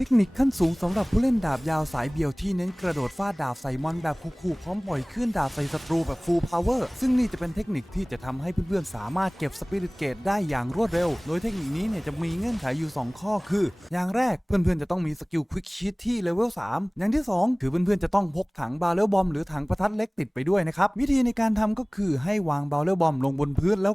เทคนิคขั้นสูงสำหรับผู้เล่นดาบยาวสายเบียวที่เน้นกระโดดฟาดดาบใส่มอนแบบคูลๆพร้อมปล่อยคลื่นดาบใส่ศัตรูแบบฟูลพาวเวอร์ซึ่งนี่จะเป็นเทคนิคที่จะทำให้เพื่อนๆ สามารถเก็บสปิริตเกตได้อย่างรวดเร็ว โดยเทคนิคนี้เนี่ยจะมีเงื่อนไขอยู่ 2 ข้อคือ อย่างแรกเพื่อนๆ จะต้องมีสกิลควิกชีตที่เลเวล3อย่างที่ 2 คือเพื่อนๆ จะต้องพกถังบาเลบอมหรือถังประทัดเล็กติดไปด้วยนะครับวิธีในการทำก็คือให้วางบาเลบอมลงบนพื้นแล้ว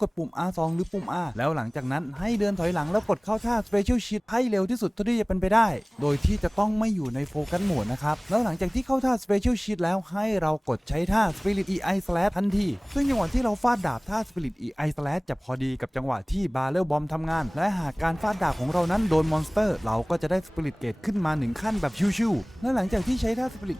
กดปุ่ม R2 หรือปุ่ม R แล้วหลังจากนั้นให้เดินถอยหลังแล้วกดเข้าท่า Special Sheet ให้เร็วที่สุดเท่าที่จะเป็นไปได้โดยที่จะต้องไม่อยู่ในโฟกัสโหมดนะครับ แล้วหลังจากที่เข้าท่า Special Sheet แล้วให้เรากดใช้ท่า Spirit EI Slash ทันที ซึ่งจังหวะที่เราฟาดดาบท่า Spirit EI Slash จะพอดีกับจังหวะที่บาเรลบอมทำงาน และหากการฟาดดาบของเรานั้นโดนมอนสเตอร์ เราก็จะได้ Spirit Gate ขึ้นมา1ขั้นแบบชิวๆและหลังจากที่ใช้ท่า Spirit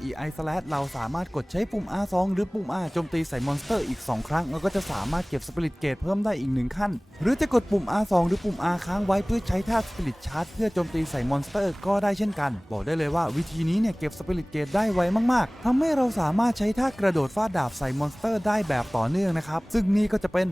EI Slash เราสามารถกดใช้ปุ่ม R2 หรือปุ่ม R โจมตีใส่มอนสเตอร์อีก 2 ครั้งเราก็จะสามารถเก็บ Spirit Gate เพิ่มได้อีก1ขั้น หรือจะกดปุ่ม R2 หรือปุ่ม R ค้างไว้เพื่อใช้ท่า Spirit Charge เพื่อโจมตีใส่มอนสเตอร์ก็ได้เช่นกัน บอกได้เลยว่าวิธีนี้เนี่ยเก็บสปิริตเกตได้ไวมากๆทำให้เราสามารถใช้ท่ากระโดดฟาดดาบใส่มอนสเตอร์ได้แบบต่อเนื่องนะครับ ซึ่งนี่ก็จะเป็น